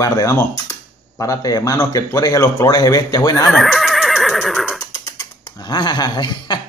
guarde, vamos. Párate de manos que tú eres de los colores de bestia buena, vamos.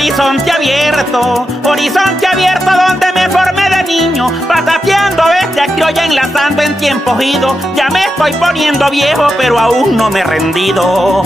horizonte abierto, horizonte abierto donde me formé de niño, patateando bestia criolla enlazando en tiempos idos. Ya me estoy poniendo viejo, pero aún no me he rendido.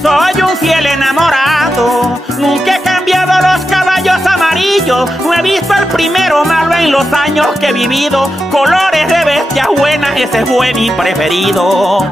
Soy un fiel enamorado, nunca he cambiado los caballos amarillos, no he visto el primero malo en los años que he vivido. Colores de bestias buenas, ese es buen y preferido.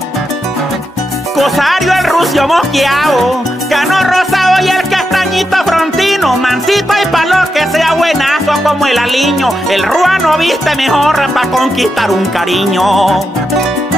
Cosario el rucio mosqueado, cano como el aliño, el ruano viste mejor para conquistar un cariño.